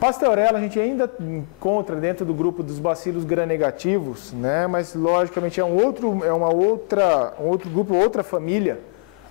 Pasteurella a gente ainda encontra dentro do grupo dos bacilos gram-negativos, né? mas logicamente é um outro, é uma outra, um outro grupo, outra família,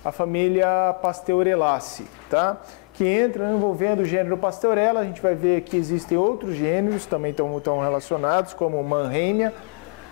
a família Pasteurelaceae, tá? que entra envolvendo o gênero Pasteurella. A gente vai ver que existem outros gêneros também estão, relacionados, como Mannheimia,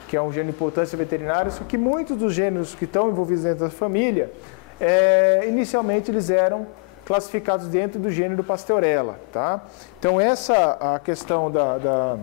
que é um gênero de importância veterinária, só que muitos dos gêneros que estão envolvidos dentro da família, é, inicialmente eles eram classificados dentro do gênero Pasteurella, tá? Então essa a questão da, da,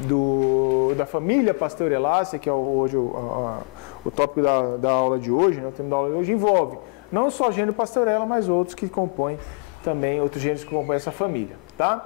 do, da família Pasteurellaceae, que é hoje o, a, o tópico da, da aula de hoje, né, o tema da aula de hoje, envolve não só o gênero Pasteurella, mas outros que compõem também, outros gêneros que compõem essa família, tá?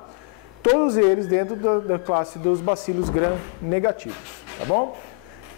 Todos eles dentro da, da classe dos bacilos gram-negativos, tá bom?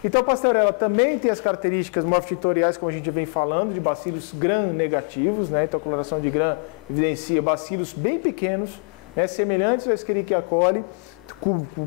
Então, a Pasteurella também tem as características morfotitoriais, como a gente vem falando, de bacilos gram-negativos, né? Então, a coloração de gram evidencia bacilos bem pequenos, né? semelhantes ao Escherichia coli,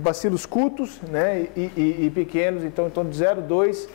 bacilos cultos né? e, e, e pequenos, então, torno de 0,2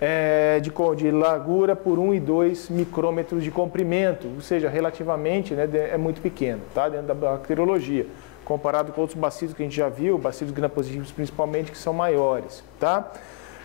é, de, de largura por 1 e 2 micrômetros de comprimento, ou seja, relativamente né, é muito pequeno, tá? dentro da bacteriologia, comparado com outros bacilos que a gente já viu, bacilos gram-positivos principalmente, que são maiores. Tá?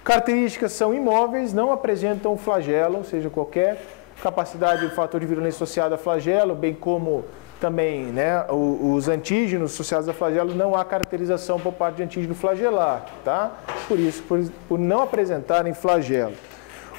Características são imóveis, não apresentam flagelo, ou seja, qualquer capacidade de fator de virulência associado a flagelo, bem como também né, os antígenos associados a flagelo, não há caracterização por parte de antígeno flagelar, tá? Por isso, por, por não apresentarem flagelo.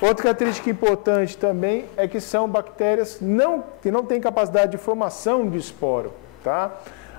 Outra característica importante também é que são bactérias não, que não têm capacidade de formação de esporo, tá?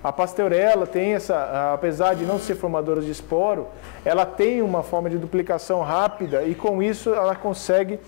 A pasteurella tem essa, apesar de não ser formadora de esporo, ela tem uma forma de duplicação rápida e com isso ela consegue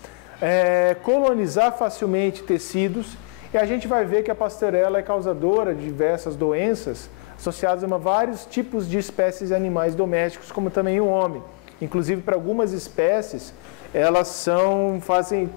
é, colonizar facilmente tecidos e a gente vai ver que a pasteurella é causadora de diversas doenças associadas a vários tipos de espécies de animais domésticos, como também o homem. Inclusive, para algumas espécies, elas são, fazem,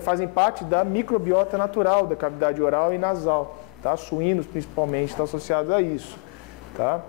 fazem parte da microbiota natural da cavidade oral e nasal. Tá? Suínos, principalmente, estão associados a isso. Tá?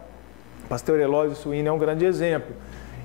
Pasteurelose suína é um grande exemplo.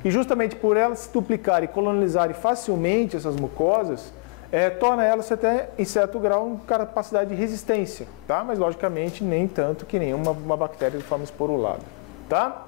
E justamente por elas se duplicarem e colonizarem facilmente essas mucosas, é, torna elas até, em certo grau, uma capacidade de resistência, tá? Mas, logicamente, nem tanto que nenhuma uma bactéria de forma esporulada, tá?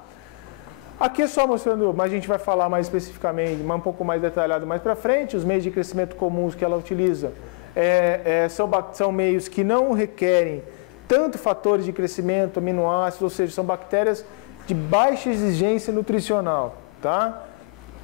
Aqui é só mostrando, mas a gente vai falar mais especificamente, um pouco mais detalhado mais para frente, os meios de crescimento comuns que ela utiliza é, é, são, são meios que não requerem tanto fatores de crescimento, aminoácidos, ou seja, são bactérias de baixa exigência nutricional, tá?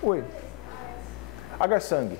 Oi. Agar-sangue,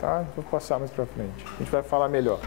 tá? Vou passar mais para frente, a gente vai falar melhor.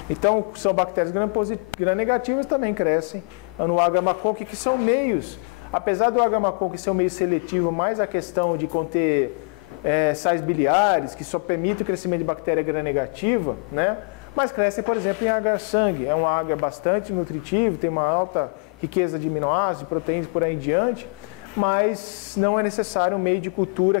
Então, são bactérias gram-negativas também crescem no Agamacon, que são meios, apesar do Agamacon ser um meio seletivo, mais a questão de conter é, sais biliares, que só permite o crescimento de bactéria gram-negativa, né? Mas crescem, por exemplo, em agar-sangue. É um agar bastante nutritivo, tem uma alta riqueza de aminoácidos, proteínas por aí em diante, mas não é necessário um meio de cultura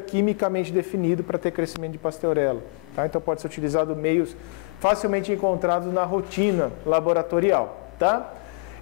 quimicamente definido para ter crescimento de pasteurela. Tá? Então pode ser utilizado meios facilmente encontrados na rotina laboratorial. Tá?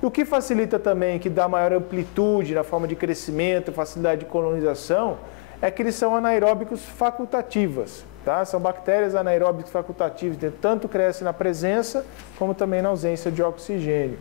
O que facilita também, que dá maior amplitude na forma de crescimento, facilidade de colonização, é que eles são anaeróbicos facultativas. Tá? São bactérias anaeróbicas facultativas, tanto crescem na presença como também na ausência de oxigênio.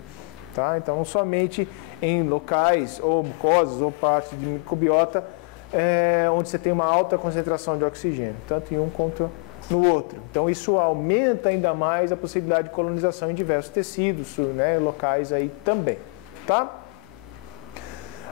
Tá? Então, somente em locais ou mucosas ou partes de microbiota é, onde você tem uma alta concentração de oxigênio, tanto em um quanto no outro. Então, isso aumenta ainda mais a possibilidade de colonização em diversos tecidos, né, locais aí também. Tá?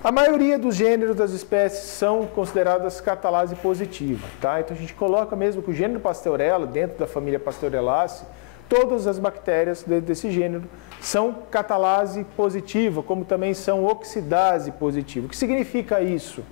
A maioria dos gêneros das espécies são consideradas catalase positiva, tá? Então a gente coloca mesmo que o gênero Pasteurella, dentro da família Pasteurellaceae, todas as bactérias desse gênero são catalase positiva, como também são oxidase positiva. O que significa isso?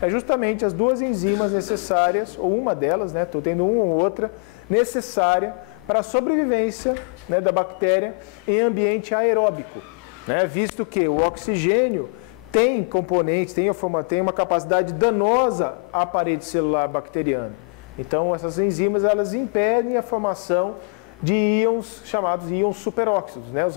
É justamente as duas enzimas necessárias, ou uma delas, né? Estou tendo uma ou outra, necessária para a sobrevivência né, da bactéria em ambiente aeróbico, né? Visto que o oxigênio tem componentes, tem, tem uma capacidade danosa à parede celular bacteriana. Então, essas enzimas elas impedem a formação de íons chamados íons superóxidos, né? os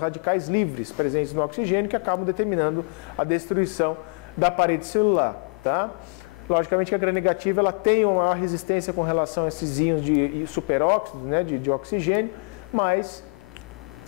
radicais livres presentes no oxigênio que acabam determinando a destruição da parede celular. Tá? Logicamente que a gram-negativa ela tem uma maior resistência com relação a esses íons de superóxidos, né? de, de oxigênio, mas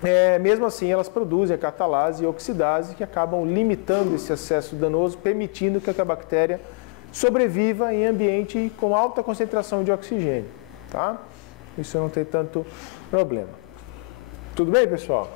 é, mesmo assim elas produzem a catalase e oxidase que acabam limitando esse acesso danoso, permitindo que a bactéria sobreviva em ambiente com alta concentração de oxigênio. Tá? Isso não tem tanto problema. Tudo bem, pessoal?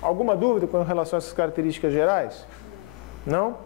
Alguma dúvida com relação a essas características gerais? Não?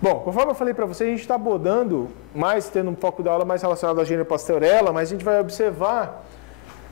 Bom, conforme eu falei para vocês, a gente está abordando mais, tendo um foco da aula mais relacionado ao gênero Pasteurella, mas a gente vai observar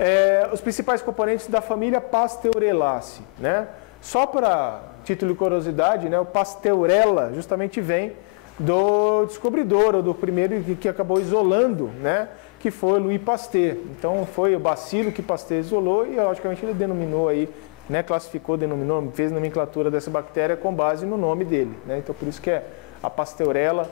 é, os principais componentes da família Pasteurelaceae. Né? Só para título de curiosidade, né, o Pasteurella justamente vem do descobridor, ou do primeiro que, que acabou isolando, né, que foi Louis Pasteur. Então foi o bacilo que Pasteur isolou e logicamente ele denominou aí, né, classificou, denominou, fez nomenclatura dessa bactéria com base no nome dele. Né? Então por isso que é a Pasteurella,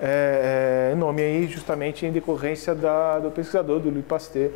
é, é, nome aí justamente em decorrência da, do pesquisador, do Louis Pasteur,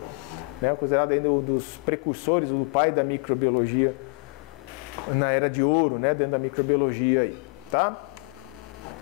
né, considerado ainda um dos precursores, o pai da microbiologia na era de ouro, né, dentro da microbiologia aí, tá?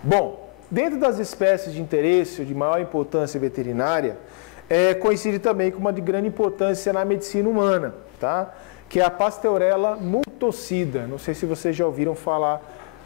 Bom, Dentro das espécies de interesse de maior importância veterinária, é, coincide também com uma de grande importância na medicina humana, tá? que é a Pasteurella multocida. Não sei se vocês já ouviram falar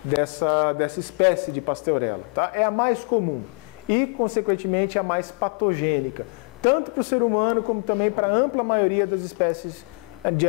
dessa, dessa espécie de Pasteurella. Tá? É a mais comum e, consequentemente, a mais patogênica, tanto para o ser humano como também para a ampla maioria das espécies de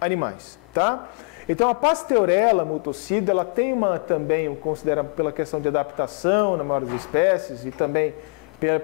animais. Tá? Então a pasteurela mutocida, ela tem uma também, considera pela questão de adaptação na maioria das espécies e também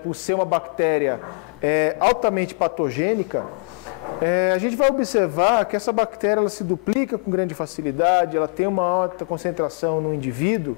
por ser uma bactéria é, altamente patogênica, é, a gente vai observar que essa bactéria ela se duplica com grande facilidade, ela tem uma alta concentração no indivíduo,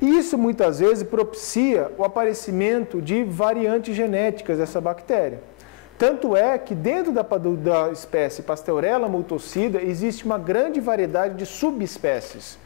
e isso muitas vezes propicia o aparecimento de variantes genéticas dessa bactéria. Tanto é que dentro da, da espécie Pasteurella multocida existe uma grande variedade de subespécies,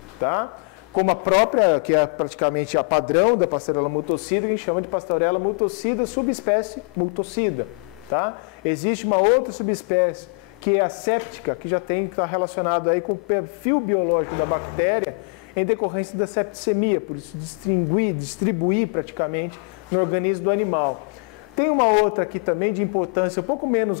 tá? Como a própria, que é praticamente a padrão da Pasteurella multocida, que a gente chama de Pasteurella multocida subespécie multocida, tá? Existe uma outra subespécie que é a séptica, que já tem que estar relacionado aí com o perfil biológico da bactéria em decorrência da septicemia, por isso distribuir, distribuir praticamente no organismo do animal. Tem uma outra aqui também de importância um pouco, menos,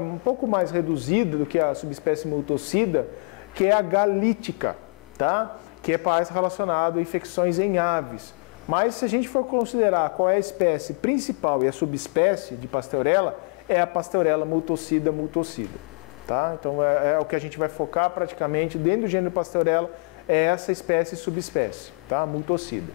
um pouco mais reduzida do que a subespécie multocida, que é a galítica, tá? que é mais relacionado a infecções em aves. Mas se a gente for considerar qual é a espécie principal e a subespécie de pasteurela, é a pasteurela multocida multocida. Tá? Então é, é, o que a gente vai focar praticamente dentro do gênero pasteurela, é essa espécie e subespécie, tá? multocida.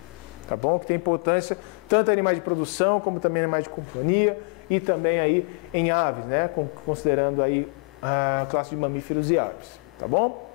Tá bom? Que tem importância tanto animais de produção como também animais de companhia e também aí em aves, né? considerando aí a classe de mamíferos e aves, tá bom?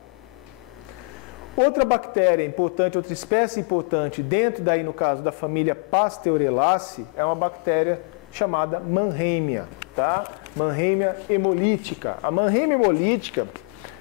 Outra bactéria importante, outra espécie importante dentro daí no caso da família Pasteurelaceae é uma bactéria chamada Mannheimia, tá? Mannheimia hemolítica. A Mannheimia hemolítica,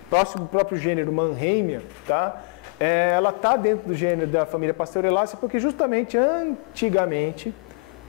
próximo do próprio gênero Mannheimia, tá? é, ela está dentro do gênero da família Pasteurelaceae porque justamente antigamente,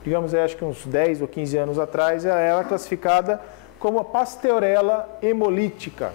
digamos acho que uns 10 ou 15 anos atrás, ela era classificada como a Pasteurella hemolítica.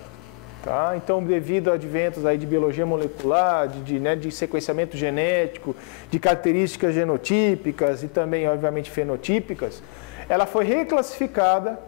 Tá? Então, devido a adventos aí de biologia molecular, de, de, né, de sequenciamento genético, de características genotípicas e também, obviamente, fenotípicas, ela foi reclassificada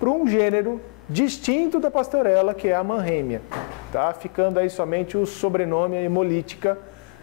para um gênero distinto da pastorela, que é a Mannheimia, tá? ficando aí somente o sobrenome hemolítica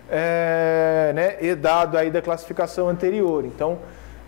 é, né, dado aí da classificação anterior. Então,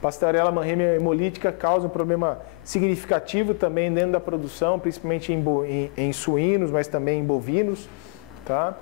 pastorela Mannheimia hemolítica causa um problema significativo também dentro da produção, principalmente em, em, em suínos, mas também em bovinos, tá?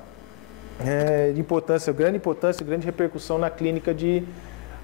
É, de importância, grande importância, grande repercussão na clínica de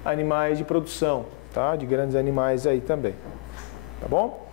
animais de produção, tá? De grandes animais aí também, tá bom?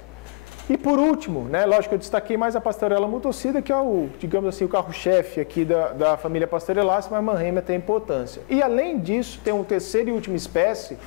E por último, né, lógico que eu destaquei mais a pastorela mutocida, que é o, digamos assim, o carro-chefe aqui da, da família Pasteurelaceae, mas a Mannheimia tem importância. E além disso, tem uma terceira e última espécie,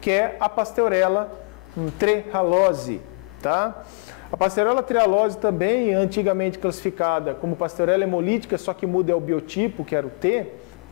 que é a Pasteurella trehalose, tá? A Pasteurella trehalose também, antigamente classificada como Pasteurella hemolítica, só que muda é o biotipo, que era o T,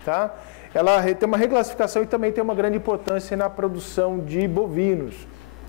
tá? Ela tem uma reclassificação e também tem uma grande importância na produção de bovinos.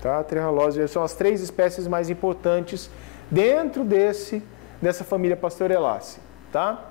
Tá? A trihalose são as três espécies mais importantes dentro desse, dessa família Pasteurelaceae. Tá?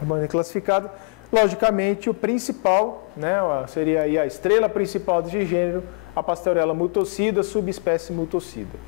A classificada. Logicamente, o principal né, seria aí a estrela principal desse gênero, a Pasteurella mutocida, subespécie mutocida.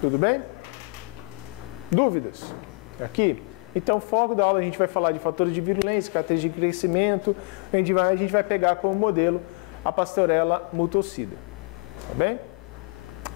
Tudo bem? Dúvidas? aqui? Então, foco da aula a gente vai falar de fatores de virulência, características de crescimento, a gente vai, pegar como modelo a pastorela multocida, tá bem?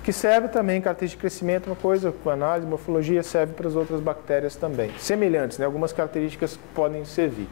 Que serve também, característica de crescimento, uma coisa, com análise, morfologia, serve para as outras bactérias também. Semelhantes, né? Algumas características podem servir.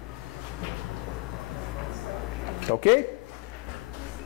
Tá ok?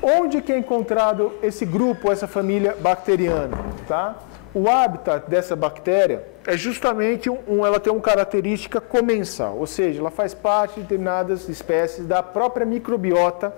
Onde que é encontrado esse grupo, essa família bacteriana? Tá? O habitat dessa bactéria é justamente um, ela tem uma característica comensal, ou seja, ela faz parte de determinadas espécies da própria microbiota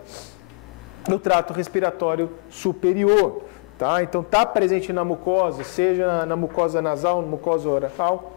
do trato respiratório superior. Tá? Então está presente na mucosa, seja na, na mucosa nasal, na mucosa oral.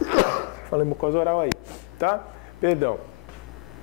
Falei mucosa oral aí, tá? Perdão.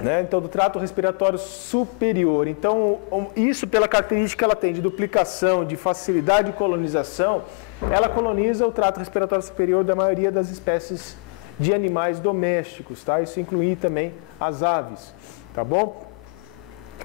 Né? Então, do trato respiratório superior. Então, isso pela característica que ela tem de duplicação, de facilidade de colonização, ela coloniza o trato respiratório superior da maioria das espécies de animais domésticos, tá? Isso inclui também as aves, tá bom?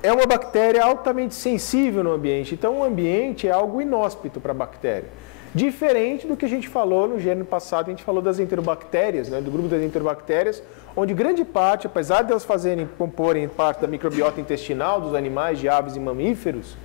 É uma bactéria altamente sensível no ambiente, então o ambiente é algo inóspito para a bactéria. Diferente do que a gente falou no gênero passado, a gente falou das enterobactérias, né, do grupo das enterobactérias, onde grande parte, apesar de elas fazerem, comporem parte da microbiota intestinal dos animais, de aves e mamíferos,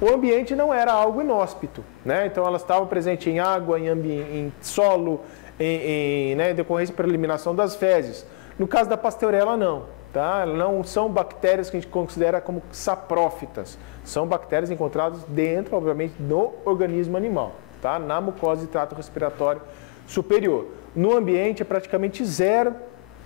o ambiente não era algo inóspito. Né? Então elas estavam presentes em água, em, em solo, em, em né, decorrência para eliminação das fezes. No caso da pasteurela, não. Tá? Não são bactérias que a gente considera como saprófitas. São bactérias encontradas dentro, obviamente, do organismo animal tá? na mucosa e trato respiratório superior. No ambiente é praticamente zero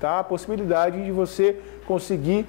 tá? a possibilidade de você conseguir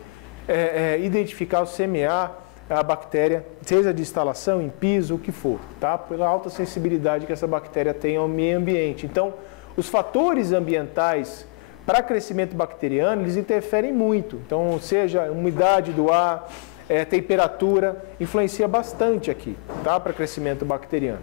é, é, identificar ou semear a bactéria, seja de instalação, em piso, o que for, tá? pela alta sensibilidade que essa bactéria tem ao meio ambiente. Então, os fatores ambientais para crescimento bacteriano, eles interferem muito. Então, seja umidade do ar, é, temperatura, influencia bastante aqui, tá? Para crescimento bacteriano.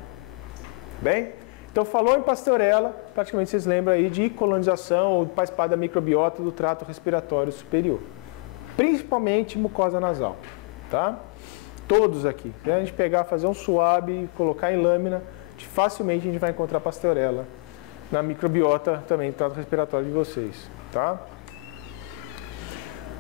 Bem? Então, falou em pastorela, praticamente vocês lembram aí de colonização ou parte da microbiota do trato respiratório superior. Principalmente mucosa nasal, tá? Todos aqui. Se a gente pegar, fazer um suave e colocar em lâmina, facilmente a gente vai encontrar pastorela na microbiota também do trato respiratório de vocês, tá?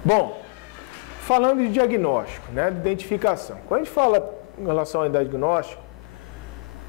Bom, falando de diagnóstico, né, de identificação. Quando a gente fala em relação ao diagnóstico,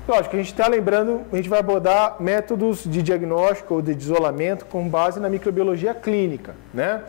Lógico, a gente está lembrando, a gente vai abordar métodos de diagnóstico ou de isolamento com base na microbiologia clínica, né?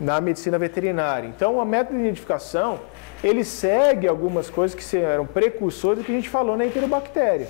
na medicina veterinária. Então, o método de identificação, ele segue algumas coisas que eram precursores do que a gente falou na enterobactéria.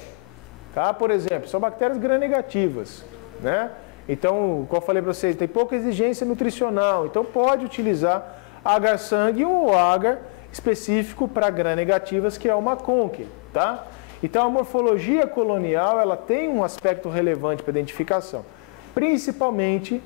Tá? Por exemplo, são bactérias gram-negativas. Né? Então, como eu falei para vocês, tem pouca exigência nutricional. Então, pode utilizar agar-sangue ou agar específico para gram-negativas, que é uma conque. Tá? Então a morfologia colonial ela tem um aspecto relevante para identificação, principalmente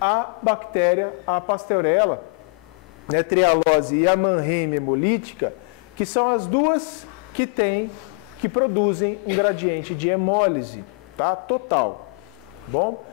a bactéria, a pasteurella, né, trialose e a Mannheim hemolítica, que são as duas que têm, que produzem um gradiente de hemólise, tá? Total. Bom,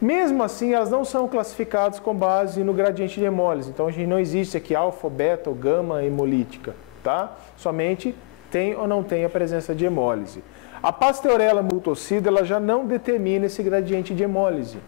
mesmo assim, elas não são classificadas com base no gradiente de hemólise. Então, a gente não existe aqui alfa, beta ou gama hemolítica, tá? Somente tem ou não tem a presença de hemólise. A pasteurela multocida ela já não determina esse gradiente de hemólise.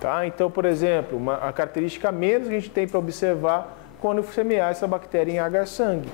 Tá? Então, por exemplo, uma, a característica menos que a gente tem para observar quando semear essa bactéria em agar-sangue.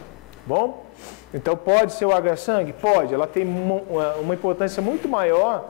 Bom? Então, pode ser o agar-sangue? Pode. Ela tem uma, uma importância muito maior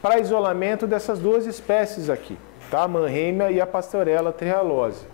para isolamento dessas duas espécies aqui, tá? a Mannheimia e a pasteurela trialose.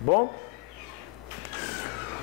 Bom?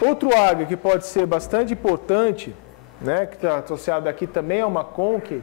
Outro água que pode ser bastante importante, né, que está associado aqui também é uma conque,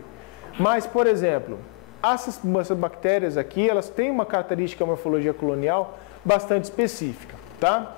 mas, por exemplo, essas, essas bactérias aqui, elas têm uma característica morfologia colonial bastante específica, tá?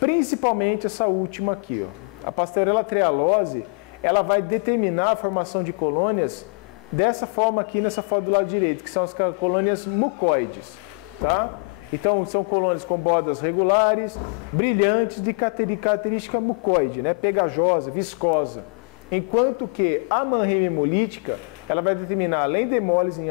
Principalmente essa última aqui, ó. A Pasteurella trialose, ela vai determinar a formação de colônias dessa forma aqui nessa foto do lado direito, que são as colônias mucoides, tá? Então, são colônias com bordas regulares, brilhantes, de característica mucoide, né? pegajosa, viscosa. Enquanto que a Mannheim hemolítica, ela vai determinar, além de hemólise em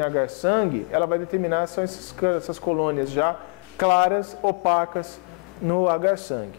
agar-sangue, ela vai determinar são essas, essas colônias já claras, opacas no agar-sangue.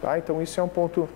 Tá? Então, isso é um ponto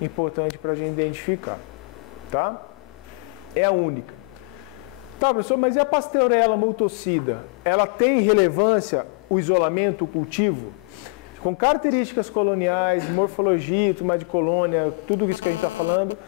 importante para a gente identificar. Tá? É a única. Tá, professor, mas e a pasteurela multocida? Ela tem relevância o isolamento, o cultivo? Com características coloniais, morfologia, tudo de colônia, tudo isso que a gente está falando,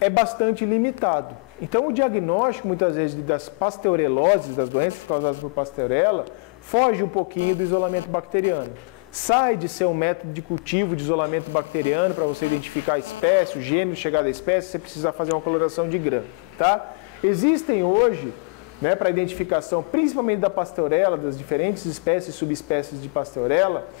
é bastante limitado. Então, o diagnóstico, muitas vezes, das pasteureloses, das doenças causadas por pasteurela, foge um pouquinho do isolamento bacteriano. Sai de ser um método de cultivo de isolamento bacteriano para você identificar a espécie, o gênero, chegada da espécie, você precisa fazer uma coloração de grã. Tá? Existem hoje, né, para identificação principalmente da pasteurela, das diferentes espécies e subespécies de pasteurela,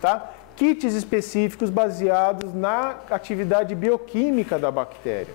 tá? kits específicos baseados na atividade bioquímica da bactéria.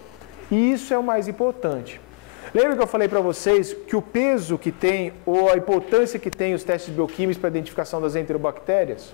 E isso é o mais importante. Lembra que eu falei para vocês que o peso que tem, ou a importância que tem os testes bioquímicos para a identificação das enterobactérias?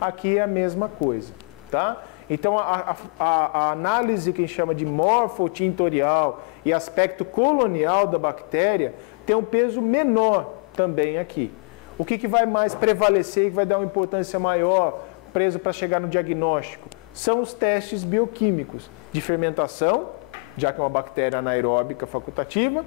Aqui é a mesma coisa, tá? Então, a, a, a análise que a gente chama de morfotintorial e aspecto colonial da bactéria tem um peso menor também aqui. O que, que vai mais prevalecer e que vai dar uma importância maior preso para chegar no diagnóstico? São os testes bioquímicos de fermentação já que é uma bactéria anaeróbica facultativa,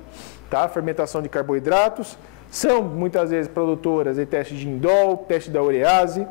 tá? fermentação de carboidratos, são muitas vezes produtoras de testes de indol, teste da urease,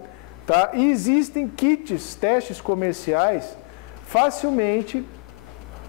tá? e existem kits, testes comerciais, facilmente,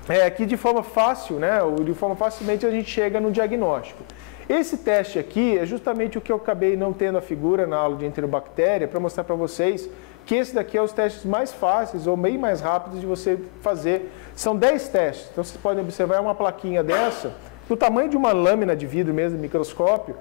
é, que de forma fácil, né, de forma facilmente a gente chega no diagnóstico. Esse teste aqui é justamente o que eu acabei não tendo a figura na aula de enterobactéria, para mostrar para vocês que esse daqui é os testes mais fáceis ou bem mais rápidos de você fazer. São 10 testes. Então vocês podem observar uma plaquinha dessa, do tamanho de uma lâmina de vidro mesmo, microscópio.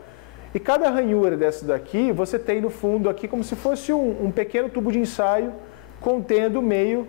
E cada ranhura dessa daqui, você tem no fundo aqui como se fosse um, um pequeno tubo de ensaio contendo meio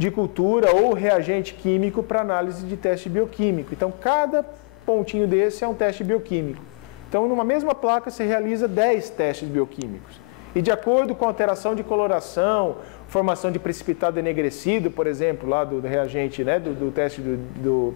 de cultura ou reagente químico para análise de teste bioquímico. Então, cada pontinho desse é um teste bioquímico. Então, numa mesma placa, você realiza 10 testes bioquímicos. E de acordo com a alteração de coloração, formação de precipitado enegrecido, por exemplo, lá do, do reagente, né, do, do teste do, do,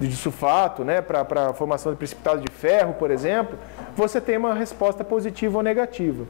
de sulfato, né, para formação de precipitado de ferro, por exemplo, você tem uma resposta positiva ou negativa.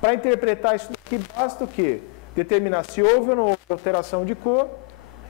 Para interpretar isso aqui, basta o quê? Determinar se houve ou não houve alteração de cor,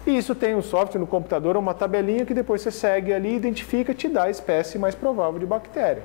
e isso tem um software no computador, uma tabelinha que depois você segue ali, identifica, te dá a espécie mais provável de bactéria.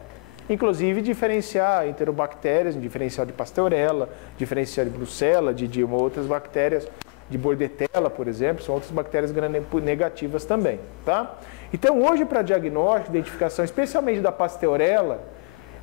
Inclusive diferenciar enterobactérias, diferencial de pasteurella, diferencial de brucela, de, de outras bactérias, de bordetella, por exemplo, são outras bactérias negativas também, tá? Então, hoje, para diagnóstico, identificação, especialmente da pasteurella,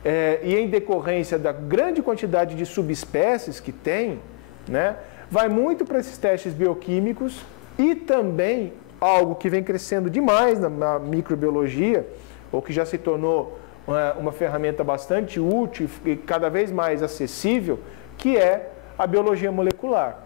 é, e em decorrência da grande quantidade de subespécies que tem, né, vai muito para esses testes bioquímicos e também algo que vem crescendo demais na, na microbiologia, ou que já se tornou uma, uma ferramenta bastante útil e cada vez mais acessível, que é a biologia molecular.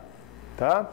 Tá?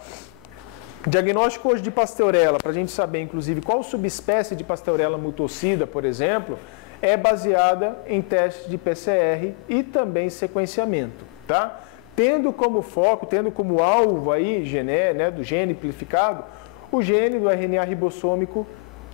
Diagnóstico hoje de pasteurela, para a gente saber, inclusive, qual subespécie de pasteurela mutocida, por exemplo, é baseada em testes de PCR e também sequenciamento, tá? Tendo como foco, tendo como alvo aí, gené, né, do gene amplificado, o gene do RNA ribossômico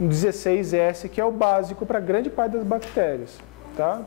16S, que é o básico para grande parte das bactérias. Tá?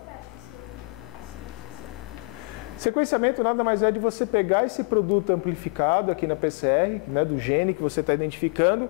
Sequenciamento nada mais é de você pegar esse produto amplificado aqui na PCR, né, do gene que você está identificando,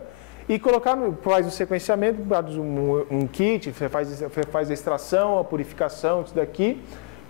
e colocar, faz o sequenciamento, um, um kit, faz, faz a extração, a purificação, isso daqui,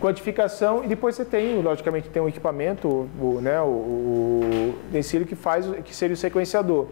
quantificação, e depois você tem, logicamente, tem um equipamento, o, né, o, o que faz, que seria o sequenciador.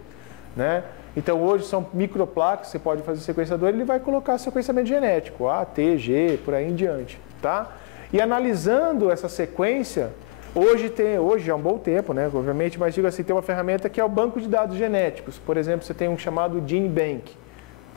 Né? Então hoje são microplacas, você pode fazer sequenciador, ele vai colocar sequenciamento genético, A, T, G, por aí em diante, tá? E analisando essa sequência, hoje tem, hoje é um bom tempo, né, obviamente, mas digo assim, tem uma ferramenta que é o banco de dados genéticos. Por exemplo, você tem um chamado Gene Bank,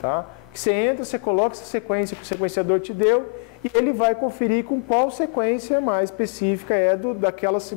tá? Que você entra, você coloca essa sequência que o sequenciador te deu e ele vai conferir com qual sequência mais específica é do, daquelas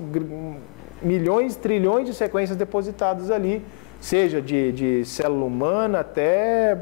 milhões, trilhões de sequências depositadas ali seja de, de célula humana até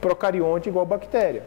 procarionte igual bactéria,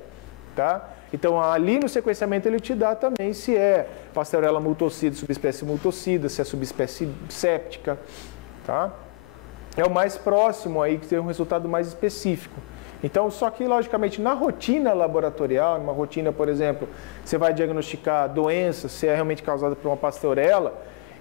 tá? Então, ali no sequenciamento ele te dá também se é Pasteurella multocida, subespécie multocida, se é subespécie séptica, tá? É o mais próximo aí que tem um resultado mais específico. Então, só que, logicamente, na rotina laboratorial, numa rotina, por exemplo, você vai diagnosticar doença, se é realmente causada por uma pasteurela,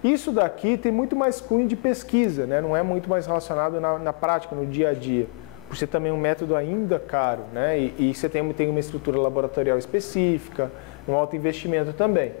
isso daqui tem muito mais cunho de pesquisa, né? não é muito mais relacionado na, na prática, no dia a dia. por ser também um método ainda caro, né? E, e você tem, tem uma estrutura laboratorial específica, um alto investimento também.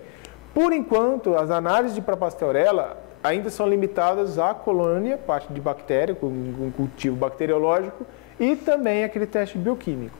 Por enquanto, as análises para pastorela ainda são limitadas à colônia, parte de bactéria, com um cultivo bacteriológico, e também aquele teste bioquímico.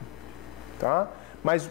Tá? Mas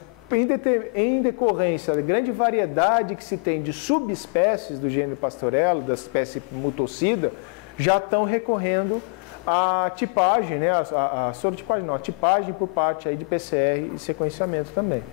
em decorrência da grande variedade que se tem de subespécies do gênero pastorela, da espécie mutocida, já estão recorrendo à tipagem, né? a, a, sorotipagem, não, a tipagem por parte aí de PCR e sequenciamento também.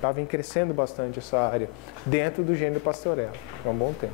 Tá? Vem crescendo bastante essa área dentro do gênero pastorela, há um bom tempo.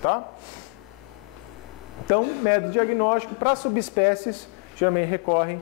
Tá? Então, método diagnóstico para subespécies geralmente recorrem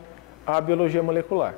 à biologia molecular.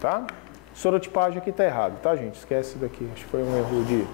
Tá? Sorotipagem aqui está errado, tá, gente? Esquece daqui. Acho que foi um erro de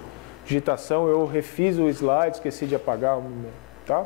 digitação. Eu refiz o slide, esqueci de apagar, tá?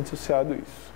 Associado isso.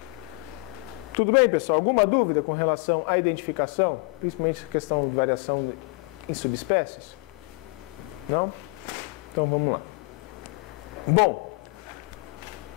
Tudo bem, pessoal? Alguma dúvida com relação à identificação? Principalmente a questão de variação em subespécies? Não? Então vamos lá. Bom,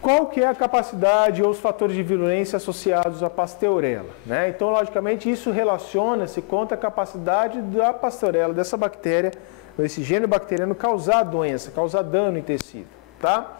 qual que é a capacidade ou os fatores de virulência associados à pasteurela? Né? Então, logicamente, isso relaciona-se com a capacidade da pasteurela, dessa bactéria, desse gênero bacteriano, causar doença, causar dano em tecido. Tá?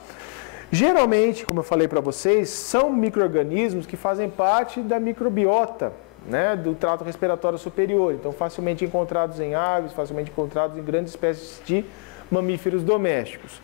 Geralmente, como eu falei para vocês, são micro-organismos que fazem parte da microbiota né, do trato respiratório superior. Então, facilmente encontrados em aves, facilmente encontrados em grandes espécies de mamíferos domésticos.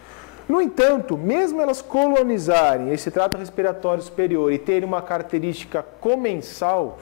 No entanto, mesmo elas colonizarem esse trato respiratório superior e terem uma característica comensal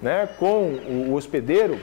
né, com o hospedeiro,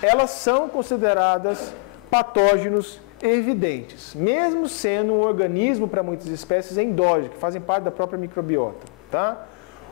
elas são consideradas patógenos evidentes, mesmo sendo um organismo para muitas espécies endógeno, que fazem parte da própria microbiota. Tá?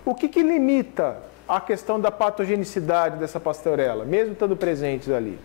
O que, que limita a questão da patogenicidade dessa pastorela, mesmo estando presentes ali?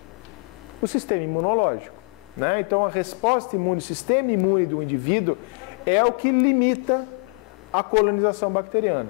O sistema imunológico. Né? Então, a resposta imune, o sistema imune do indivíduo é o que limita a colonização bacteriana.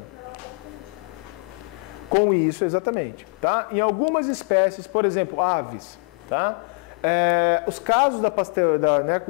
Com isso, exatamente. Tá? Em algumas espécies, por exemplo, aves, tá? É, os casos da, pasteur, da né,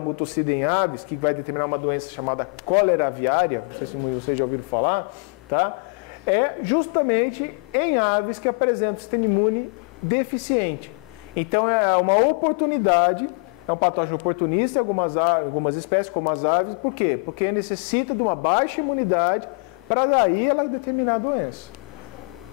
mutocida em aves, que vai determinar uma doença chamada cólera aviária, não sei se vocês já ouviram falar, tá? é justamente em aves que apresentam sistema imune deficiente. Então é uma oportunidade, é um patógeno oportunista em algumas, algumas espécies, como as aves, por quê? Porque necessita de uma baixa imunidade para daí ela determinar a doença.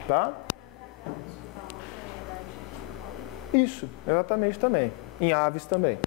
Tá? Isso, exatamente também. Em aves também.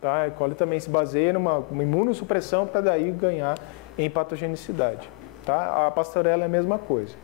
Tá? A coli também se baseia numa uma imunossupressão para daí ganhar em patogenicidade. Tá? A pastorela é a mesma coisa.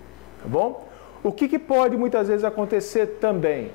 Tá bom? O que, que pode muitas vezes acontecer também?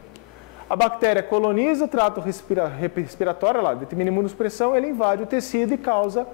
A bactéria coloniza o trato respiratório, lá, determina imunossupressão, ele invade o tecido e causa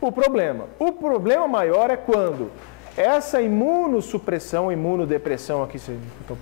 o problema. O problema maior é quando essa imunossupressão, imunodepressão aqui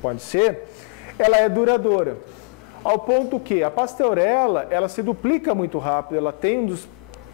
pode ser, ela é duradoura. Ao ponto que a pasteurela, ela se duplica muito rápido, ela tem um dos,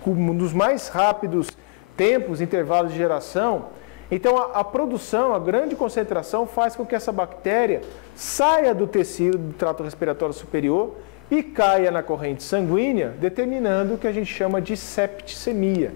um dos mais rápidos tempos, intervalos de geração, então, a, a, produção, a grande concentração faz com que essa bactéria saia do tecido do trato respiratório superior e caia na corrente sanguínea, determinando o que a gente chama de septicemia.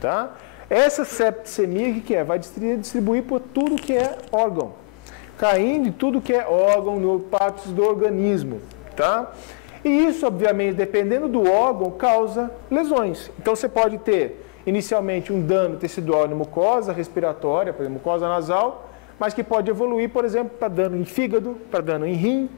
Tá? Essa septicemia, o que é? Vai distribuir por tudo que é órgão, caindo em tudo que é órgão, no partes do organismo. Tá? E isso, obviamente, dependendo do órgão, causa lesões. Então, você pode ter inicialmente um dano tecidual na mucosa respiratória, por exemplo, mucosa nasal, mas que pode evoluir, por exemplo, para dano em fígado, para dano em rim,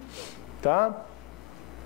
tá?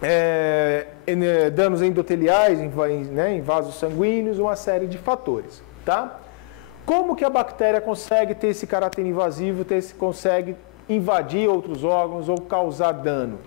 É, danos endoteliais, em, né, em vasos sanguíneos, uma série de fatores, tá? Como que a bactéria consegue ter esse caráter invasivo, ter esse, consegue invadir outros órgãos ou causar dano?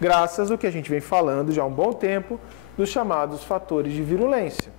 Graças ao que a gente vem falando já há um bom tempo, dos chamados fatores de virulência.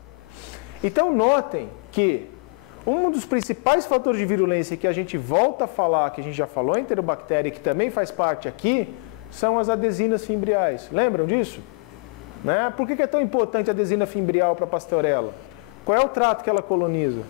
Então notem que um dos principais fatores de virulência que a gente volta a falar, que a gente já falou, enterobactéria, que também faz parte aqui, são as adesinas fimbriais. Lembram disso? Né? Por que é tão importante a adesina fimbrial para a pastorela? Qual é o trato que ela coloniza?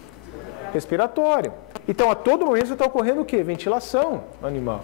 Respiratório. Então, a todo momento está ocorrendo o quê? Ventilação animal.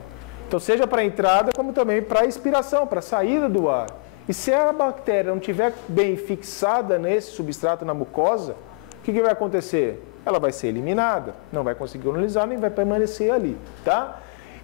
Então, seja para a entrada, como também para a expiração, para a saída do ar. E se a bactéria não estiver bem fixada nesse substrato, na mucosa, o que, que vai acontecer? Ela vai ser eliminada, não vai conseguir colonizar, nem vai permanecer ali, tá?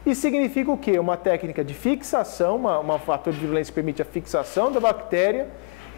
E significa o quê? Uma técnica de fixação, uma, uma fator de virulência que permite a fixação da bactéria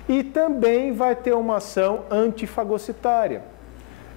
e também vai ter uma ação antifagocitária.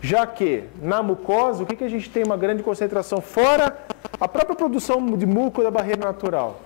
Já que na mucosa, o que, que a gente tem uma grande concentração fora a própria produção de muco da barreira natural?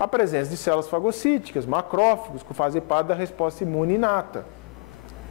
A presença de células fagocíticas, macrófagos, que fazem parte da resposta imune inata,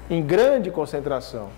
em grande concentração.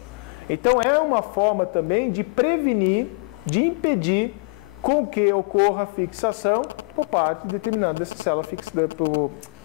Então é uma forma também de prevenir, de impedir com que ocorra fixação por parte de determinada dessa célula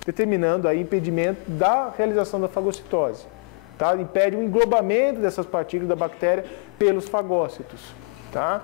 determinando aí impedimento da realização da fagocitose. Tá? Impede o englobamento dessas partículas da bactéria pelos fagócitos. Tá?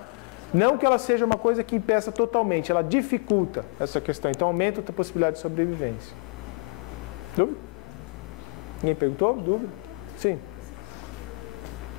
Não que ela seja uma coisa que impeça totalmente, ela dificulta essa questão, então aumenta a possibilidade de sobrevivência. Dúvida? Ninguém perguntou? Dúvida? Sim.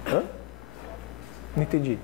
Hã? Não entendi.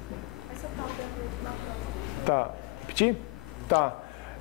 Tá. Repetir? Tá.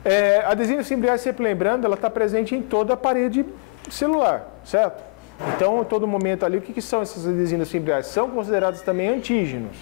É, a simbriase, sempre lembrando, ela está presente em toda a parede celular, certo? Então, a todo momento ali, o que, que são essas adesinas simbriases? São consideradas também antígenos.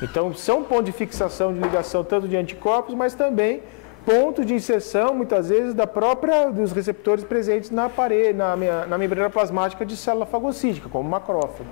Então, são ponto de fixação, de ligação tanto de anticorpos, mas também ponto de inserção, muitas vezes, da própria, dos receptores presentes na parede, na, na membrana plasmática de célula fagocítica, como macrófago.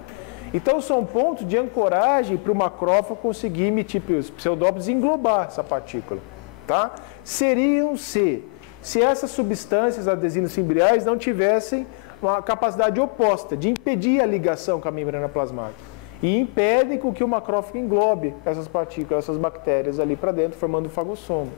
Então, são pontos de ancoragem para o macrófago conseguir emitir os pseudópodos e englobar essa partícula. Tá? Seriam se, se essas substâncias adesinas fimbriais não tivessem uma capacidade oposta de impedir a ligação com a membrana plasmática e impedem que o macrófago englobe essas partículas, essas bactérias ali para dentro, formando o fagossomo.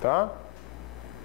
Tá?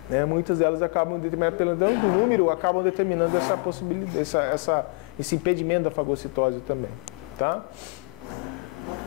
É, muitas delas acabam determinando, pelo número, acabam determinando essa possibilidade, essa, essa, esse impedimento da fagocitose também. Tá?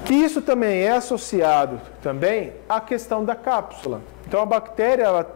Que isso também é associado também à questão da cápsula. Então a bactéria ela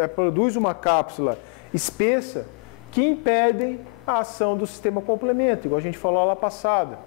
é, produz uma cápsula espessa que impedem a ação do sistema complemento, igual a gente falou lá passada.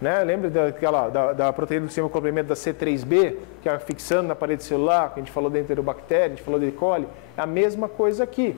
Né? Lembra daquela, da, da proteína do sistema complemento da C3b, que é fixando na parede celular, que a gente falou da enterobactéria, a gente falou da E. coli? É a mesma coisa aqui.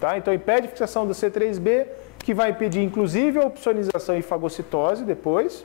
Tá? Então impede a fixação da C3b, que vai impedir inclusive a opsonização e fagocitose depois,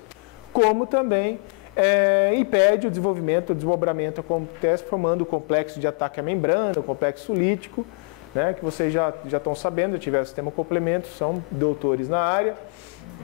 como também é, impede o desenvolvimento, o desmembramento acontece formando o complexo de ataque à membrana, o complexo lítico, né, que vocês já, já estão sabendo, tiver sistema complemento, são doutores na área,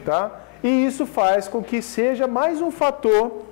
tá? E isso faz com que seja mais um fator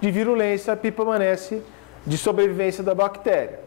de virulência que permanece de sobrevivência da bactéria,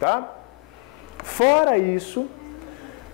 tá? Fora isso,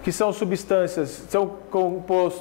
que são substâncias, são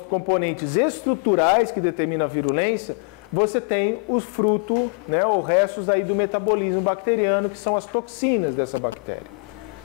componentes estruturais que determinam a virulência, você tem o fruto, né, ou restos aí do metabolismo bacteriano, que são as toxinas dessa bactéria.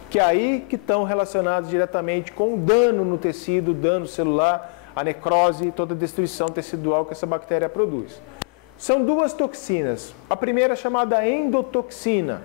Que é aí que estão relacionados diretamente com o dano no tecido, dano celular, a necrose toda a destruição tecidual que essa bactéria produz. São duas toxinas. A primeira é chamada endotoxina,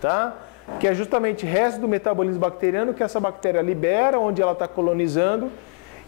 tá? que é justamente resto do metabolismo bacteriano que essa bactéria libera, onde ela está colonizando,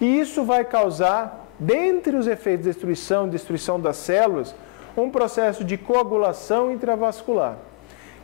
e isso vai causar dentre os efeitos de destruição e destruição das células, um processo de coagulação intravascular.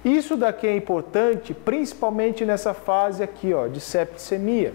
Isso daqui é importante, principalmente nessa fase aqui, ó, de septicemia.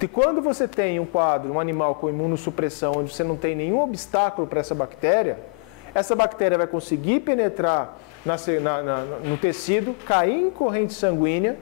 E quando você tem um quadro, um animal com imunossupressão, onde você não tem nenhum obstáculo para essa bactéria, essa bactéria vai conseguir penetrar na, na, no tecido, cair em corrente sanguínea,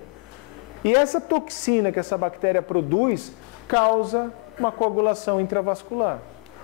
e essa toxina que essa bactéria produz causa uma coagulação intravascular.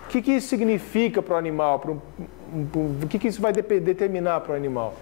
O que, que isso significa para o animal? Para o que, que isso vai determinar para o animal?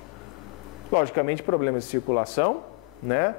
Logicamente, problemas de circulação, né?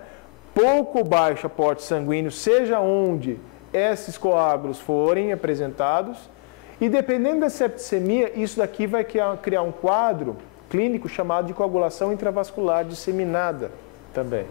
Pouco baixo aporte sanguíneo, seja onde esses coágulos forem apresentados, e dependendo da septicemia, isso daqui vai criar um quadro clínico chamado de coagulação intravascular disseminada também,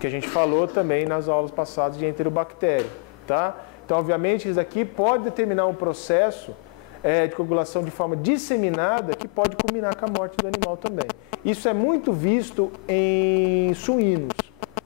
que a gente falou também nas aulas passadas de enterobactéria, tá? Então, obviamente, isso aqui pode determinar um processo é, de coagulação de forma disseminada que pode culminar com a morte do animal também. Isso é muito visto em suínos,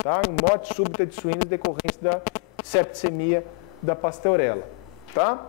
tá? morte súbita de suínos decorrente da septicemia da pasteurela. Tá?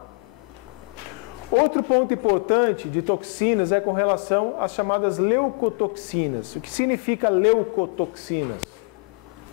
Outro ponto importante de toxinas é com relação às chamadas leucotoxinas. O que significa leucotoxinas?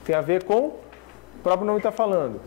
Tem a ver com, o próprio nome está falando,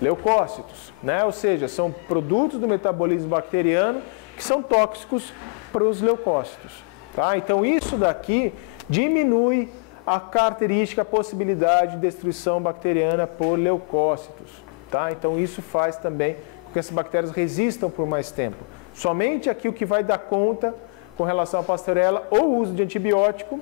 leucócitos, né? ou seja, são produtos do metabolismo bacteriano que são tóxicos para os leucócitos. Tá? Então isso daqui diminui a característica, a possibilidade de destruição bacteriana por leucócitos. Tá? Então isso faz também com que essas bactérias resistam por mais tempo. Somente aqui o que vai dar conta com relação à pastorela, ou uso de antibiótico,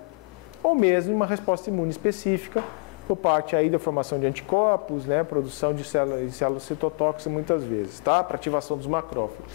ou mesmo uma resposta imune específica, por parte aí da formação de anticorpos, né, produção de células, de células citotóxicas muitas vezes, tá? Para ativação dos macrófagos.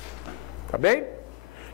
Tá bem?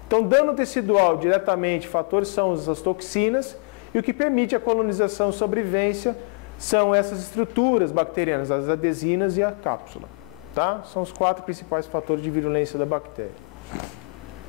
Então, dano tecidual diretamente, fatores são as toxinas e o que permite a colonização e sobrevivência são essas estruturas bacterianas, as adesinas e a cápsula. Tá? São os quatro principais fatores de virulência da bactéria.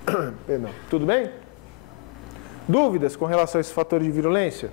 Perdão. Tudo bem? Dúvidas com relação a esses fatores de virulência?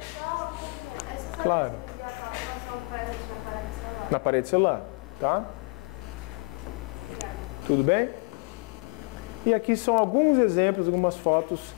Claro na parede celular, tá? Tudo bem? E aqui são alguns exemplos, algumas fotos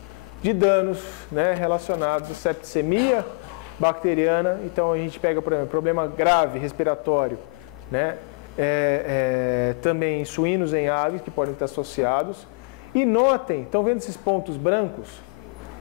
de danos né, relacionados à septicemia bacteriana. Então a gente pega, por exemplo, problema grave respiratório, né? É, é, também suínos em aves que podem estar associados. E notem, estão vendo esses pontos brancos?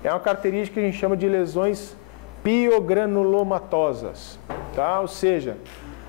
É uma característica que a gente chama de lesões piogranulomatosas, tá? Ou seja,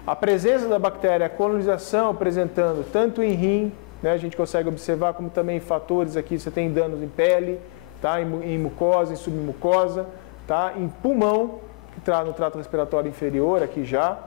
a presença da bactéria, a colonização apresentando tanto em rim, né, a gente consegue observar como também fatores aqui, você tem danos em pele, tá, em, mucosa, em submucosa, tá, em pulmão, que está no trato respiratório inferior aqui já,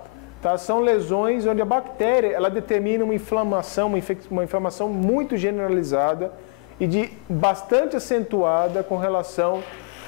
tá, são lesões onde a bactéria ela determina uma inflamação, uma, uma inflamação muito generalizada e de bastante acentuada com relação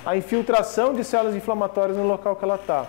à infiltração de células inflamatórias no local que ela está.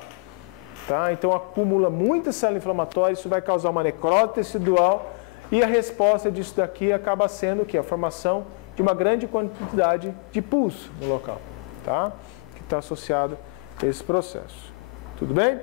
Tá? Então acumula muita célula inflamatória, isso vai causar uma necrose tecidual e a resposta disso daqui acaba sendo o que? A formação de uma grande quantidade de pulso no local, tá? que está associado a esse processo. Tudo bem?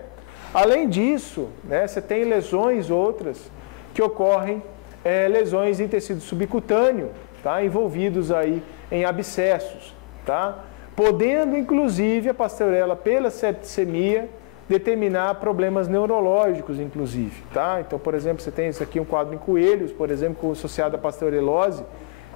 Além disso, né, você tem lesões outras que ocorrem, é, lesões em tecido subcutâneo, tá? envolvidos aí em abscessos, tá? podendo inclusive a pastorela pela septicemia determinar problemas neurológicos, inclusive. Tá? Então, por exemplo, você tem isso aqui, um quadro em coelhos, por exemplo, associado à pasteurelose,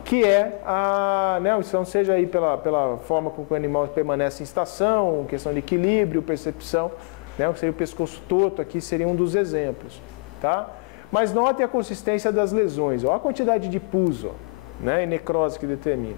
que é a, né, então seja aí pela, pela forma com que o animal permanece em estação, questão de equilíbrio, percepção, né, que seria o pescoço torto aqui seria um dos exemplos, tá? Mas notem a consistência das lesões, ó, a quantidade de pus, ó, né, e necrose que determina.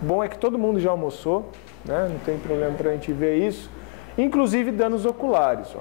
Bom é que todo mundo já almoçou, né, não tem problema para a gente ver isso inclusive danos oculares, ó,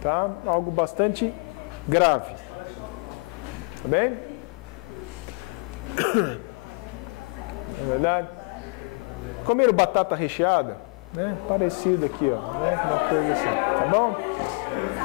tá? Algo bastante grave. Tá bem? É verdade? Comeram batata recheada? Né? Parecido aqui, ó, né? Uma coisa assim, tá bom?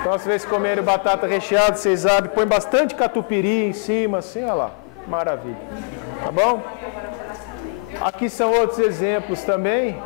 Então, às vezes comerem batata recheada, vocês abrem, põe bastante catupiry em cima, assim, olha lá. Maravilha. Tá bom? Aqui são outros exemplos também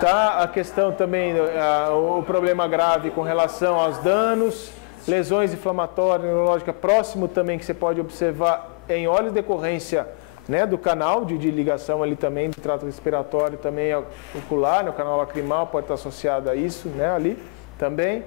Tá? A questão também, a, o problema grave com relação aos danos, lesões inflamatórias, neurológicas, próximo também que você pode observar em de decorrência né, do canal de, de, ligação ali também, do trato respiratório também ocular, né, o canal lacrimal pode estar associado a isso, né, ali também.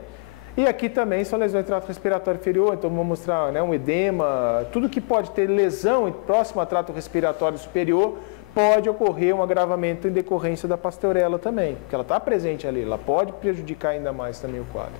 E aqui também são lesões do trato respiratório inferior, então vamos mostrar né, um edema, tudo que pode ter lesão próximo ao trato respiratório superior, pode ocorrer um agravamento em decorrência da pasteurela também, porque ela está presente ali, ela pode prejudicar ainda mais também o quadro,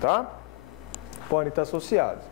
tá? Podem estar associados.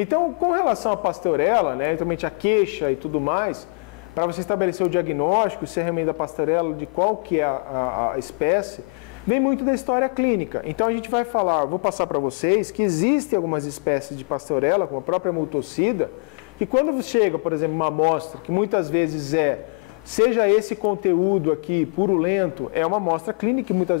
Então, com relação à pasteurela, né, realmente a queixa e tudo mais, para você estabelecer o diagnóstico, se é realmente da pasteurela, de qual que é a, a, a espécie, vem muito da história clínica. Então a gente vai falar, vou passar para vocês que existem algumas espécies de pasteurela, como a própria multocida, que quando chega, por exemplo, uma amostra, que muitas vezes é seja esse conteúdo aqui purulento, é uma amostra clínica que muitas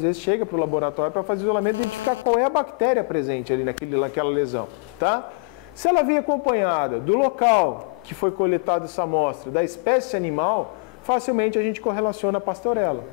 vezes chega para o laboratório para fazer isolamento e identificar qual é a bactéria presente ali naquele, naquela lesão. Tá? Se ela vem acompanhada do local que foi coletada essa amostra, da espécie animal, facilmente a gente correlaciona a pastorela.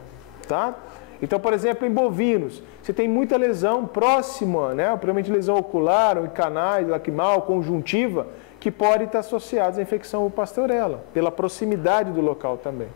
Tá? Então, por exemplo, em bovinos, você tem muita lesão próxima, né? provavelmente lesão ocular, ou canais, lacrimal, conjuntiva, que podem estar associados à infecção por pastorela, pela proximidade do local também,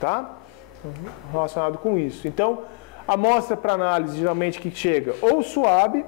tá? Relacionado com isso. Então, a amostra para análise, geralmente, que chega ou suave,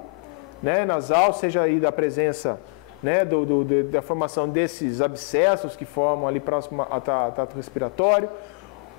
né, nasal, seja aí da presença né, do, do, da formação desses abscessos que formam ali próximo ao trato respiratório,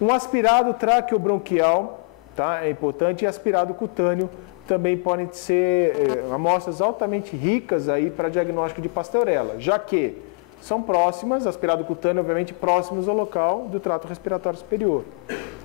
um aspirado traqueobronquial, tá, é importante, e aspirado cutâneo também podem ser eh, amostras altamente ricas aí para diagnóstico de pasteurela, já que são próximas, aspirado cutâneo, obviamente, próximos ao local do trato respiratório superior,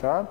tá?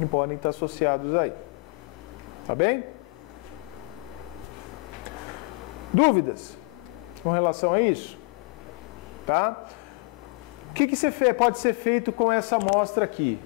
E podem estar associados aí. Tá bem? Dúvidas com relação a isso? Tá? O que, que você pode ser feito com essa amostra aqui?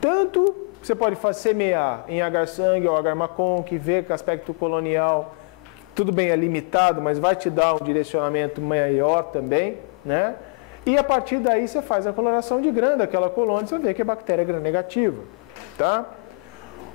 Tanto você pode semear em agar-sangue ou agar-macon, que vê que aspecto colonial, tudo bem, é limitado, mas vai te dar um direcionamento maior também, né? E a partir daí você faz a coloração de grã daquela colônia, você vê que a bactéria é gram-negativa, tá?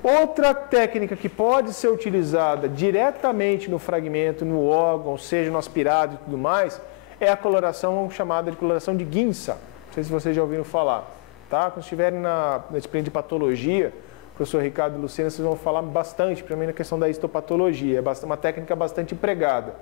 Outra técnica que pode ser utilizada diretamente no fragmento, no órgão, seja no aspirado e tudo mais, é a coloração chamada de coloração de Ginsa. Não sei se vocês já ouviram falar. Tá? Quando estiverem na, na disciplina de patologia, professor Ricardo e Lucena, vocês vão falar bastante, mim, na questão da histopatologia. É uma técnica bastante empregada.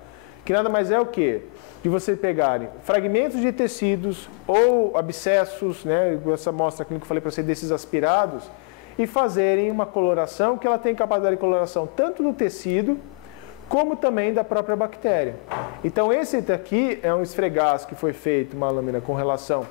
Que nada mais é o quê? De você pegarem fragmentos de tecidos ou abscessos, né, essa amostra que eu falei para você, desses aspirados, e fazerem uma coloração que ela tem capacidade de coloração tanto do tecido, como também da própria bactéria. Então esse aqui é um esfregaço que foi feito, uma lâmina com relação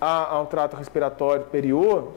a, ao trato respiratório superior,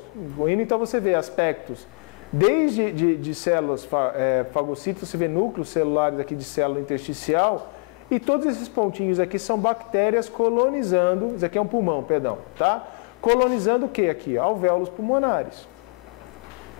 então você vê aspectos desde de, de células é, fagocíticas, você vê núcleos celulares aqui de célula intersticial, e todos esses pontinhos aqui são bactérias colonizando, isso aqui é um pulmão, perdão, tá? Colonizando o que aqui? Alvéolos pulmonares,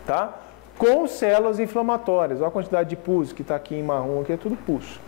tá? Com células inflamatórias, olha a quantidade de pus que está aqui em marrom, aqui é tudo pus.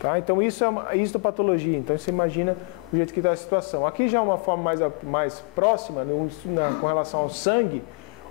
Tá? Então isso é uma histopatologia, então você imagina o jeito que está a situação. Aqui já é uma forma mais, mais próxima, no, na, com relação ao sangue,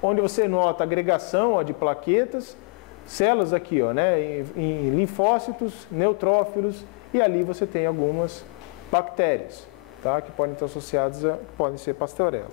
onde você nota agregação ó, de plaquetas, células aqui, ó, né, em, em linfócitos, neutrófilos, e ali você tem algumas bactérias, tá, que podem estar associadas a, podem ser pasteurela,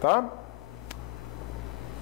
tá?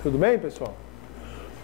Tudo bem, pessoal?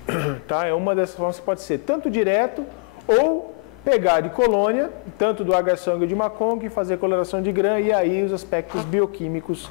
Tá, é uma dessas formas que pode ser tanto direto ou pegar de colônia, tanto do H-sangue de Macon, e fazer coloração de grã, e aí os aspectos bioquímicos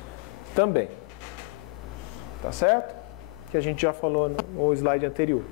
também. Tá certo? Que a gente já falou no slide anterior.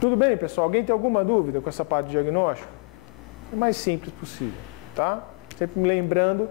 Tudo bem, pessoal? Alguém tem alguma dúvida com essa parte de diagnóstico? É mais simples possível, tá? Sempre me lembrando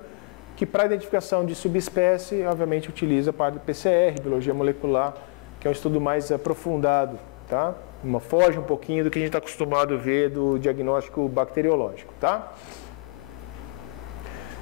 que para identificação de subespécie, obviamente utiliza a parte do PCR, biologia molecular, que é um estudo mais aprofundado, tá? uma foge um pouquinho do que a gente está acostumado a ver do diagnóstico bacteriológico, tá?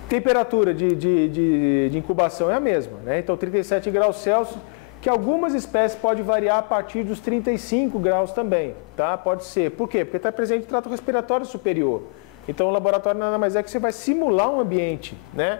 Temperatura de, de, de, de incubação é a mesma, né? Então 37 graus Celsius, que algumas espécies pode variar a partir dos 35 graus também, tá? Pode ser. Por quê? Porque está presente no trato respiratório superior. Então o laboratório nada mais é que você vai simular um ambiente, né?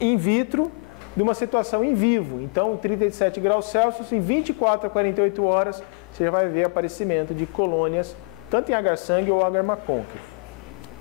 In vitro, de uma situação em vivo. Então, 37 graus Celsius, em 24 a 48 horas, você já vai ver aparecimento de colônias, tanto em agar-sangue ou agar-macônquio.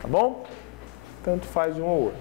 Tá bom? Tanto faz um ou outro.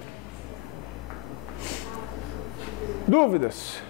Dúvidas?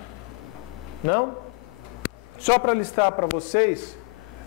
Não? Só para listar para vocês,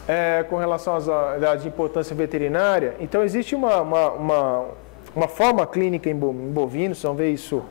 é, com relação às de importância veterinária, então existe uma, uma, uma, uma forma clínica em bovinos, vamos ver isso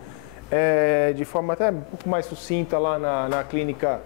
é, de forma até um pouco mais sucinta lá na, na clínica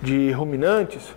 de ruminantes,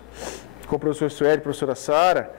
com o professor Sueli e professora Sara,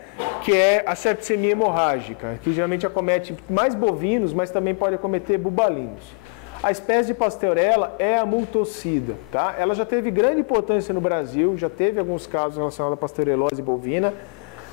que é a septicemia hemorrágica, que geralmente acomete mais bovinos, mas também pode acometer bubalinos. A espécie de pasteurela é a multocida, tá? Ela já teve grande importância no Brasil, já teve alguns casos relacionados à pasteurelose bovina,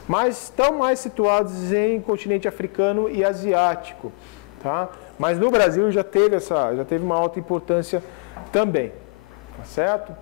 mas estão mais situados em continente africano e asiático, tá? Mas no Brasil já teve essa, já teve uma alta importância também, tá certo?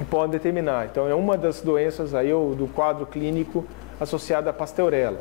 E pode determinar. Então é uma das doenças aí do quadro clínico associada à pasteurela,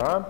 tá?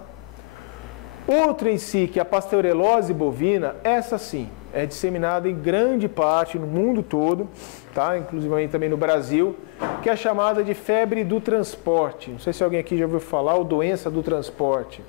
Outra em si, que é a pasteurelose bovina, essa sim, é disseminada em grande parte no mundo todo, tá? inclusive também no Brasil, que é chamada de febre do transporte. Não sei se alguém aqui já ouviu falar, ou doença do transporte.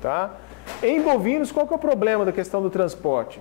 Tá? Em bovinos, qual que é o problema da questão do transporte?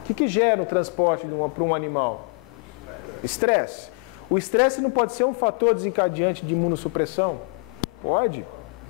O que, que gera o transporte para um animal? Estresse. O estresse não pode ser um fator desencadeante de imunossupressão? Pode,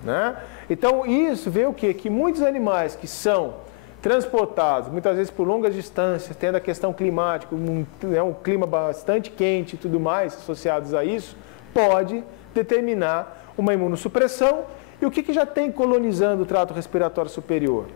né? Então, isso vê o quê? Que muitos animais que são transportados, muitas vezes por longas distâncias, tendo a questão climática, um, né, um clima bastante quente e tudo mais associados a isso, pode determinar uma imunossupressão. E o que, que já tem colonizando o trato respiratório superior?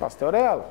Pasteurella.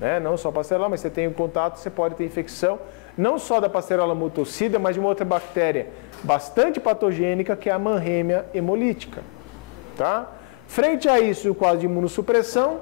Né? Não só pasteurella, mas você tem o contato, você pode ter infecção, não só da pasteurella multocida, mas de uma outra bactéria bastante patogênica, que é a manrêmia hemolítica. Tá? Frente a isso, o quadro de imunossupressão,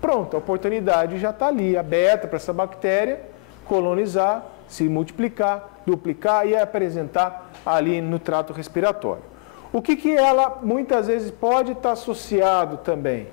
pronto, a oportunidade já está ali, aberta para essa bactéria colonizar, se multiplicar, duplicar e apresentar ali no trato respiratório. O que, que ela muitas vezes pode estar associado também?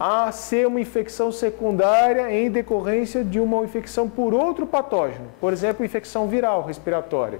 A ser uma infecção secundária em decorrência de uma infecção por outro patógeno, por exemplo, infecção viral respiratória,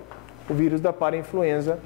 o vírus da parainfluenza,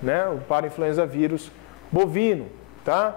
né? o parainfluenza vírus bovino, tá?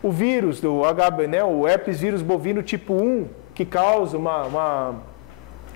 O vírus do HB, né? o herpes vírus bovino tipo 1, que causa uma, uma,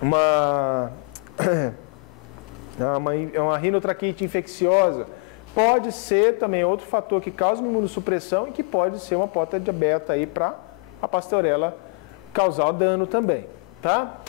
uma É uma, é uma rinotraqueite infecciosa. Pode ser também outro fator que causa uma imunossupressão e que pode ser uma porta de aberta aí para a pastorela causar dano também, tá?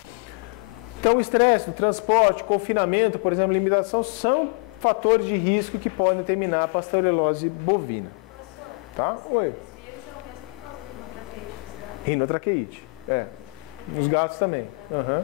Então, o estresse, o transporte, confinamento, por exemplo, limitação, são fatores de risco que podem determinar a pastorelose bovina. Tá? Oi. Rinotraqueite, é. Os gatos também. Uhum.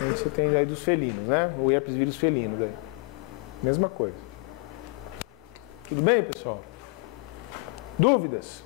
A gente tem aí dos felinos, né? O herpes vírus felino daí. Mesma coisa. Tudo bem, pessoal? Dúvidas?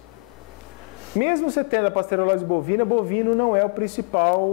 Mesmo você tendo a pasteurose bovina, bovino não é o principal,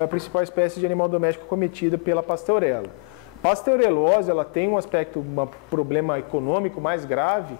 é a principal espécie de animal doméstico cometida pela pasteurela. Pasteurelose, ela tem um aspecto, um problema econômico mais grave,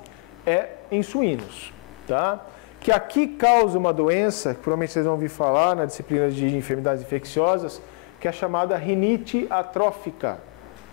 é em suínos, tá? Que aqui causa uma doença, que provavelmente vocês vão ouvir falar na disciplina de enfermidades infecciosas, que é chamada rinite atrófica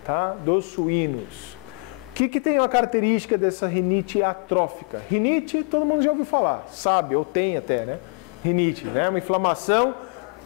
tá? dos suínos. O que, que tem a característica dessa rinite atrófica? Rinite, todo mundo já ouviu falar, sabe, ou tem até, né? Rinite, né? Uma inflamação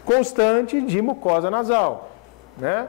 constante de mucosa nasal, né?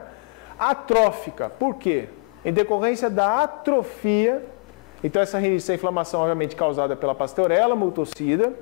Atrófica, por quê? Em decorrência da atrofia, então essa rinite, essa inflamação obviamente causada pela pasteurella multocida,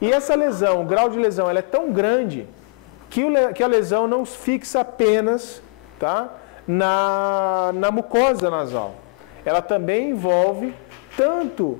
e essa lesão, o grau de lesão, ela é tão grande que, a lesão não fixa apenas tá, na, na mucosa nasal. Ela também envolve tanto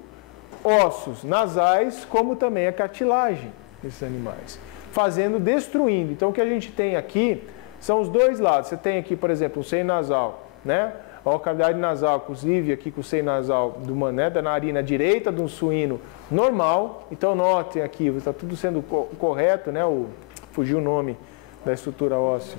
ossos nasais como também a cartilagem desses animais, fazendo, destruindo. Então o que a gente tem aqui são os dois lados. Você tem aqui, por exemplo, o seio nasal, né? A cavidade nasal, inclusive aqui com o seio nasal do mané, da narina direita de um suíno normal. Então notem aqui, está tudo sendo correto, né? O, fugiu o nome da estrutura óssea.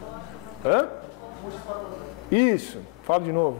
Hã? Isso, fala de novo.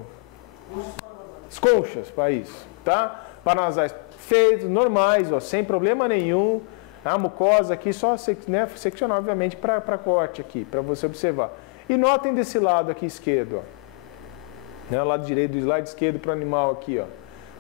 As conchas para isso, tá? Paranasais feitos, normais, ó, sem problema nenhum. A mucosa aqui só né, seccionar, obviamente, para corte aqui, para você observar. E notem desse lado aqui esquerdo, ó. Né, lado direito do slide esquerdo para o animal aqui, ó.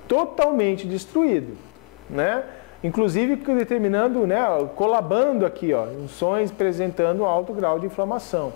Totalmente destruído, né? inclusive determinando, né, colabando aqui, ó, funções apresentando alto grau de inflamação.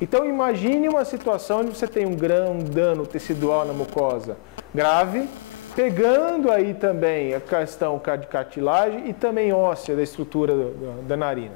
Então imagine uma situação onde você tem um grande dano tecidual na mucosa grave, pegando aí também a questão de cartilagem e também óssea da estrutura da narina.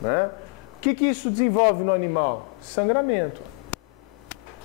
Né? O que, que isso desenvolve no animal? Sangramento.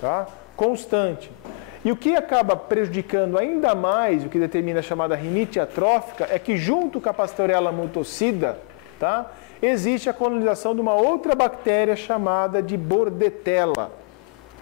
Tá? Constante. E o que acaba prejudicando ainda mais, o que determina a chamada rinite atrófica, é que junto com a Pasteurella multocida, tá, existe a colonização de uma outra bactéria chamada de Bordetella.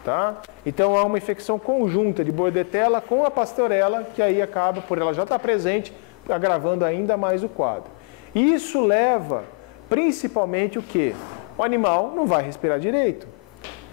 Tá? Então há uma infecção conjunta de Bordetella com a Pasteurella, que aí acaba, por ela já estar presente, agravando ainda mais o quadro. Isso leva principalmente o que? O animal não vai respirar direito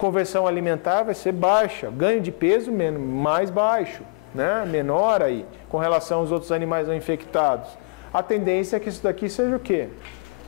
conversão alimentar vai ser baixa, ganho de peso mais baixo, né? menor aí, com relação aos outros animais não infectados. A tendência é que isso daqui seja o quê?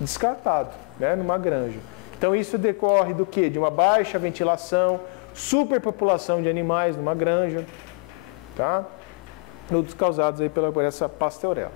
Descartado, né? numa granja. Então isso decorre do quê? De uma baixa ventilação, superpopulação de animais numa granja, tá? Todos causados aí pela, por essa pasteurela.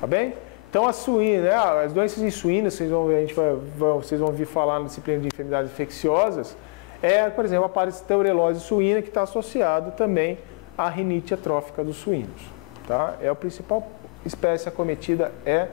Tá bem? Então a suína, né? as doenças em suínas, vocês vão, a gente vai, vocês vão ouvir falar na disciplina de enfermidades infecciosas, é, por exemplo, a pasteurelose suína, que está associado também à rinite atrófica dos suínos. Tá? É a principal espécie acometida é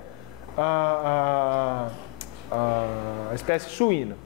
a, a, a espécie suína.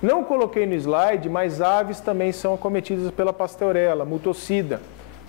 Não coloquei no slide, mas aves também são acometidas pela pasteurela, mutocida,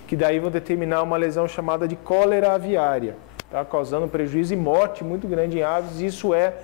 que daí vão determinar uma lesão chamada de cólera aviária, tá? causando prejuízo e morte muito grande em aves. Isso é,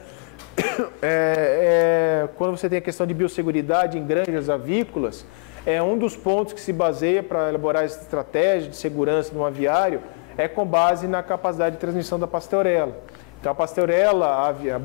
é, é quando você tem a questão de biosseguridade em granjas avícolas, é um dos pontos que se baseia para elaborar essa estratégia de segurança no aviário, é com base na capacidade de transmissão da pasteurela. Então a pasteurela, a, a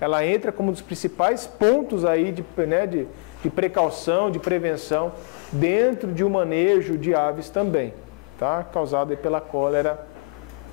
ela entra como um dos principais pontos aí de, né, de, de precaução, de prevenção dentro de um manejo de aves também, tá? causado pela cólera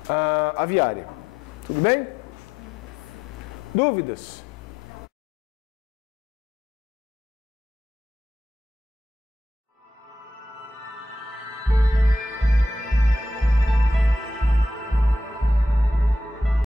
ah, aviária. Tudo bem? Dúvidas?